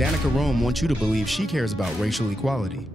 Danica Roem wants you to believe she cares about racial equality.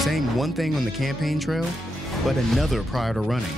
Saying one thing on the campaign trail, but another prior to running.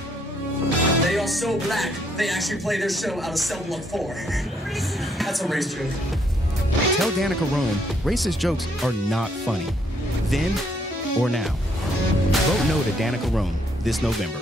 They are so black, they actually play their show out of Cell Block 4. That's a race joke. Tell Danica Roem racist jokes are not funny. Then or now. Vote no to Danica Roem this November.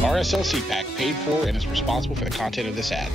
RSLCPAC paid for and is responsible for the content of this ad.